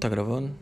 Tá gravando?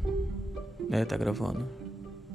É, tá gravando.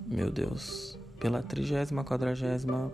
Meu Deus. Pela trigésima, quadragésima,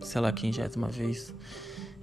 sei lá, quinzésima vez,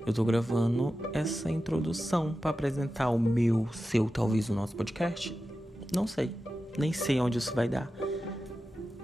eu tô gravando essa introdução para apresentar o meu, seu, talvez o nosso podcast. Não sei. Nem sei onde isso vai dar.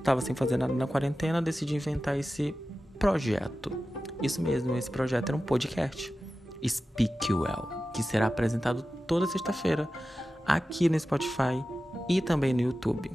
Tava sem fazer nada na quarentena, decidi inventar esse projeto. Isso mesmo, esse projeto era um podcast. Speak Well, que será apresentado toda sexta-feira aqui no Spotify e também no YouTube.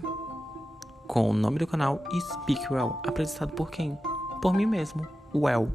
Com o nome do canal Speak Well, apresentado por quem? Por mim mesmo, Well.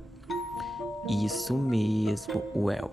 Isso mesmo, Well.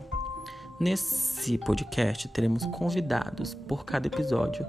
Nesse podcast teremos convidados por cada episódio.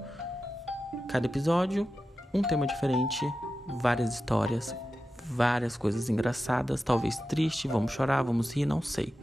Cada episódio, um tema diferente, várias histórias, várias coisas engraçadas, talvez triste, vamos chorar, vamos rir, não sei.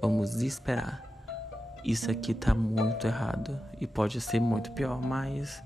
Vamos esperar isso aqui tá muito errado e pode ser muito pior, mas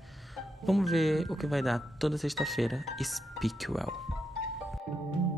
vamos ver o que vai dar toda sexta-feira. Speak well.